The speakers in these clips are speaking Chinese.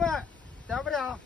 喂屌不屌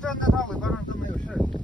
站在它尾巴上都没有事。